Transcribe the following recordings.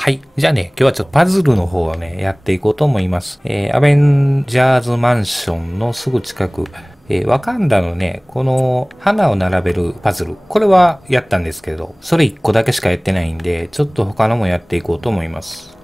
はい。じゃあね、今日はちょっとパズルの方をね、やっていこうと思います。えー、アベンジャーズマンションのすぐ近く、えー、ワカンダのね、この花を並べるパズル。これはやったんですけど、それ1個だけしかやってないんで、ちょっと他のもやっていこうと思います。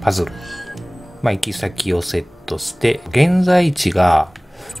パズル。まあ、行き先をセットして、現在地が、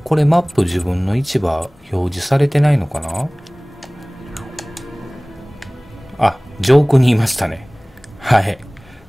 これマップ自分の位置は表示されてないのかな？上空にいましたね。はい。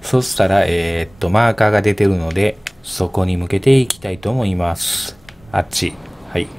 そしたら、えー、っと、マーカーが出てるので、そこに向けていきたいと思います。あっち。はい。行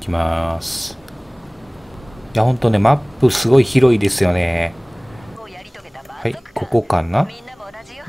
きます。いや、ほんとね、マップすごい広いですよね。はい、ここかな？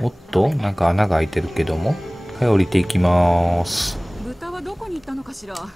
おっと、なんか穴が開いてるけども。はい、降りていきます。豚はどこに行ったのかしら？あら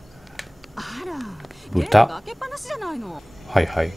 豚？ゲームが開けっぱなしじゃないのはいはい。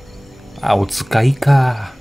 あ、お使いか。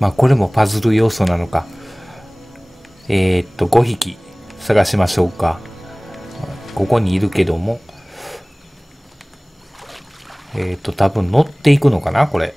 まあ、これもパズル要素なのか。えー、っと、5匹探しましょうか。ここにいるけども。えー、っと、多分乗っていくのかなこれ。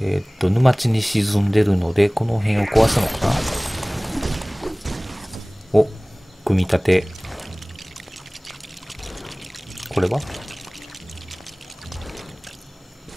えー、っと、沼地に沈んでるので、この辺を壊すのかなお、組み立て。これは？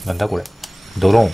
なんだこれ。ドローン。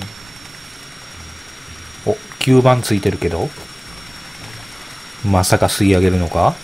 お、吸盤ついてるけど。まさか吸い上げるのか？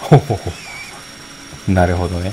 ほほほ。なるほどね。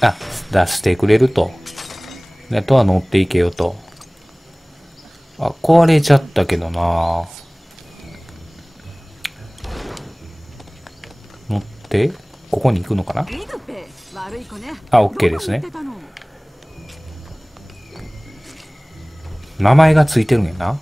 あ、出してくれると。あとは乗っていけよと。あ、壊れちゃったけどな乗って、ここに行くのかな？あ OK ですね。名前がついてるんやな。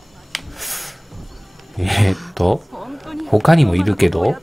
えー、っと、他にもいるけど？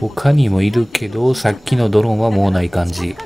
他にもいるけど、さっきのドローンはもうない感じ。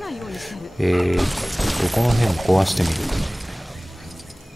えー、っと、この辺も壊してみる。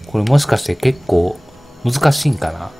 これもしかして結構難しいんかな？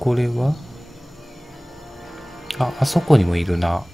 これは？あ、あそこにもいるな。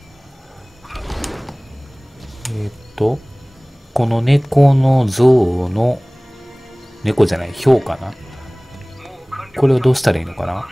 え、っと、この猫の像の、猫じゃない、ヒョウかな？これをどうしたらいいのかな？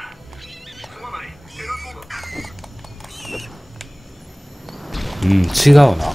うん、違うな。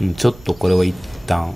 うん、ちょっとこれは一旦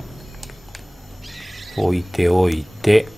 置いておいて、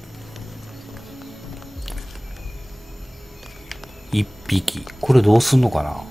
一匹。これどうすんのかな？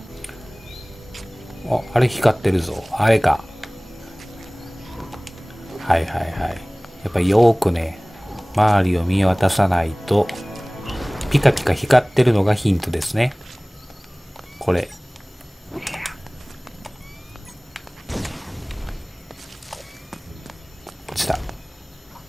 あ、あれ光ってるぞ。あれか。はいはいはい。やっぱよくね、周りを見渡さないと、ピカピカ光ってるのがヒントですね。これ。こっちだ。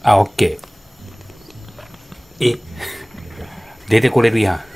あ、オッケー。え、出てこれるやん。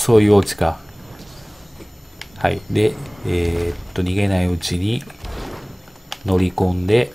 そういうお家か。はい。で、えーっと、逃げないうちに乗り込んで、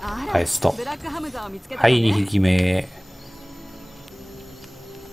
はいストブラックハムザーを見つけたはい、わね2匹目。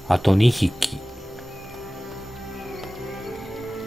あと2匹。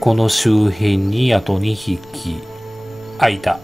この周辺にあと2匹。あ、いた。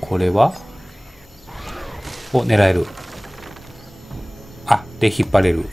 これはお、狙える。で、引っ張れる。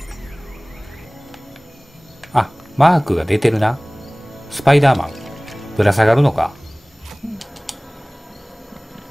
あ、マークが出てるな。スパイダーマン。ぶら下がるのか。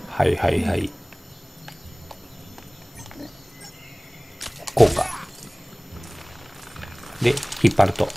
はいはいはい。こうか。で、引っ張ると。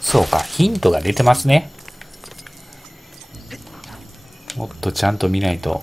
そうか、ヒントが出てますね。もっとちゃんと見ないと。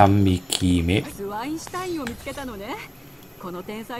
3匹目。こ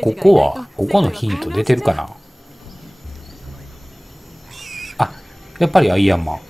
ここはここのヒント出てるかな？あ、やっぱりアイアンマン。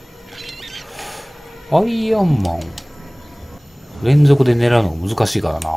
アイアンマン。連続で狙うのが難しいからな。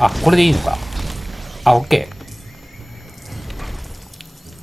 あ、これでいいのか？あ、オッケー。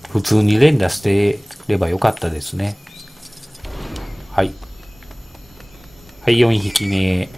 普通に連打してればよかったですね。はい。はい、4匹目。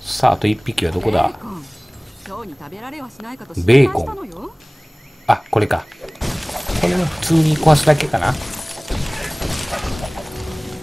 さあ、あと1匹はどこだ？ベーコンあ、これか。これは普通に壊すだけかな。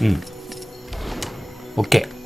うん。オッケー。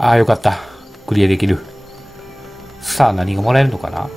ああ、よかった。クリアできる。さあ、何がもらえるのかな？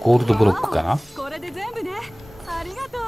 ゴールドブロックかなこれで全部ねありがと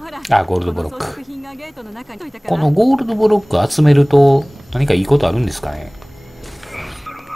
うほらあゴールドブロックこのゴールドブロック集めると何かいいことあるんですかね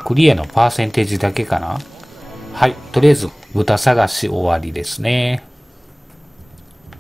クリアのパーセンテージだけかなはい。とりあえず、豚探し終わりですね。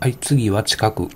はい、次は近く。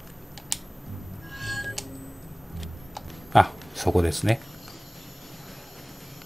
あ、そこですね。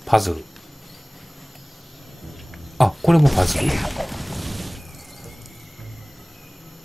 パズル。あ、これもパズル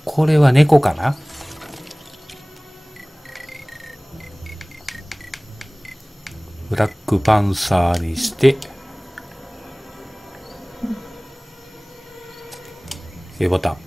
これは猫かなブラックパンサーにして、A ボタン。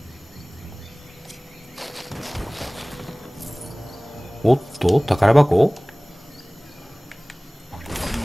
おっと？宝箱？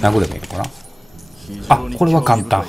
何個でもいいのかな？あ、これは簡単。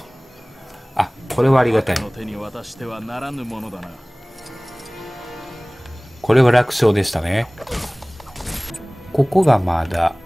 あ、これはありがたい。これは楽勝でしたね。ここがまだ。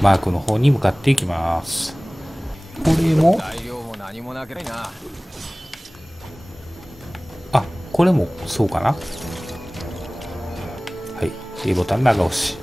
マークの方に向かっていきます。これも、材料も何もなければなあ、これも？そうかな？はい。A ボタン長押し。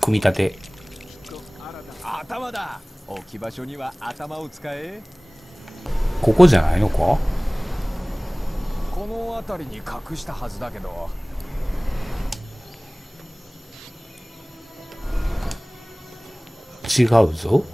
組み立て。頭だ置き場所には頭を使えここじゃないのか？この辺りに隠したはずだけど違うぞ。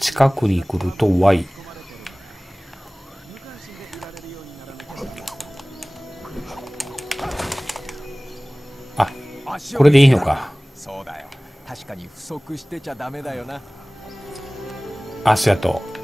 近くに来ると Y。あ、これでいいのか。そうだよ確かに不足してちゃダメだよな足跡。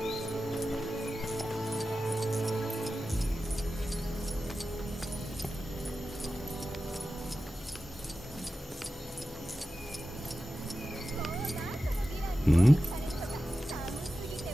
ん？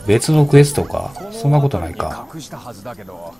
別のクエストか？そんなことないか。に隠したはずだけど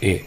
ええ。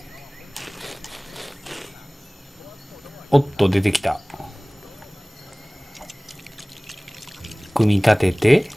おっと、出てきた。組み立てて、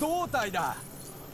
胴体だ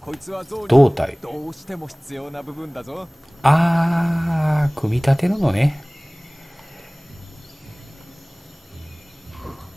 こいつは。どうしても必要な部分だぞあー、組み立てるのね。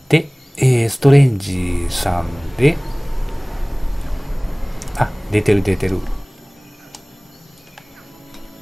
で、えー、ストレンジさんで、あ、出てる出てる。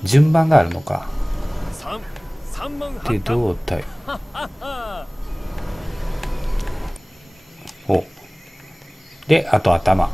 順番があるのか。で、胴体。お。で、あと頭。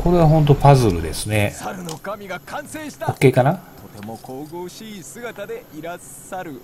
おこれは本当パズルですね。猿の神が完成したと OK かな？ても神々しい姿でいらっしゃる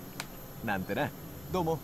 なんてなどうも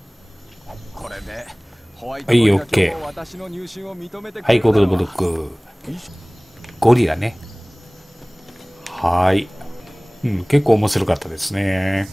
これでホワイトはい OK 私の入信を認めてくはい、ゴれるだろうールドブロック。ゴリラね。はーい。うん、結構面白かったですね。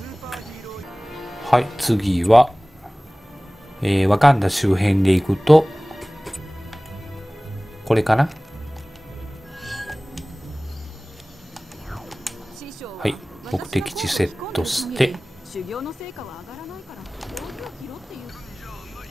はい、次は、えー、ワカンダ周辺で行くと、これかな？目的地セットして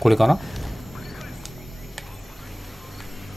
これかな？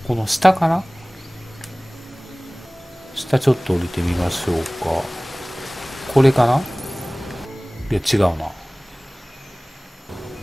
この下かな？下ちょっと降りてみましょうか。これかな？いや、違うな。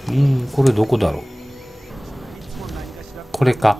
うん、これどこだろう？これか。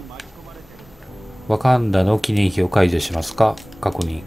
ワカンダの記念碑を解除しますか？確認。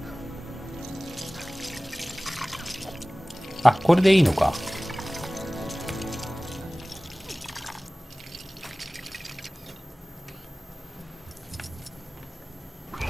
あ、これでいいのか。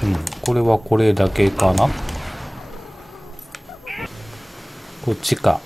うん、これはこれだけかな。こっちか。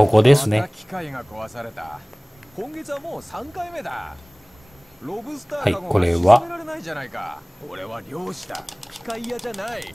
ここですね。また機械が壊された。今月はもう3回目だ。ロブスタはいーカゴこれはが沈められないじゃないか。俺は漁師だ。機械屋じゃない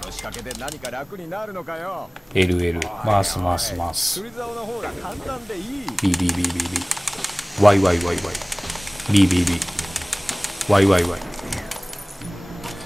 この仕掛けで何か楽になるのかよ。LL 回す回す回す。釣り竿の方が簡単でいい。BBBBBYYYYBBBYYY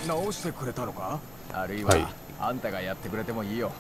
直してくれたのか？あるいは、はい。あんたがやってくれてもいいよ。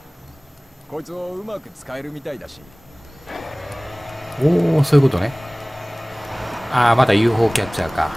こいつをうまく使えるみたいだし。おおそういうことね。ああまだ UFO キャッチャーか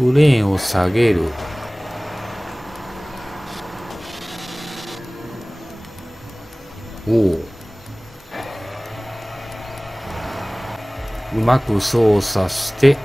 クレーンを下げる。おおうまく操作して。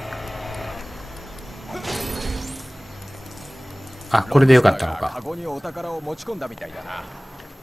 あこれでよかったのか。カゴにお宝を持ち込んだみたいだな。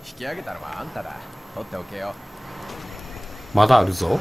引き上げたのはあんただ。取っておけよ。まだあるぞ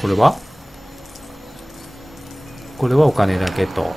これは？これはお金だけと。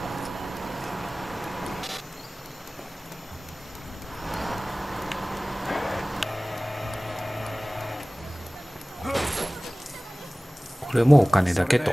これもお金だけと。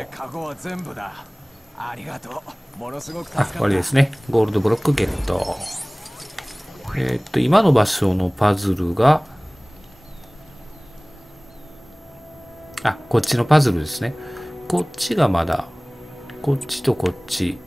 ありがとう。ものすごくあ、終わりですね。ゴールドブロックゲット。えーっと、今の場所のパズルが、あ、こっちのパズルですね。こっちがまだ、こっちとこっち。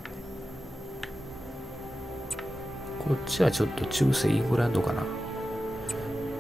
こっちはちょっと中世イングランドかな。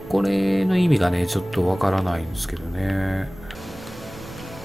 これの意味がね、ちょっとわからないんですけどね。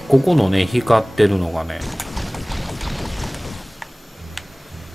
ここのね、光ってるのがね、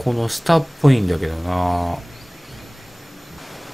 この下っぽいんだけどな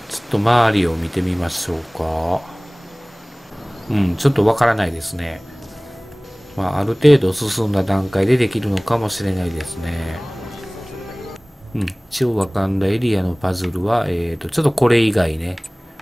ちょっと周りを見てみましょうか。うん、ちょっとわからないですね。まあ、ある程度進んだ段階でできるのかもしれないですね。うん、一応わかんだエリアのパズルは、えっ、と、ちょっとこれ以外ね、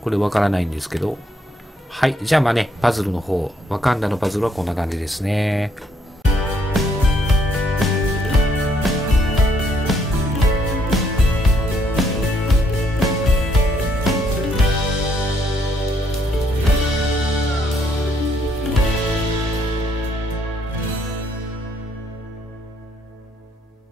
これわからないんですけど、はい、じゃあまあね、パズルの方、わかんだのパズルはこんな感じですね。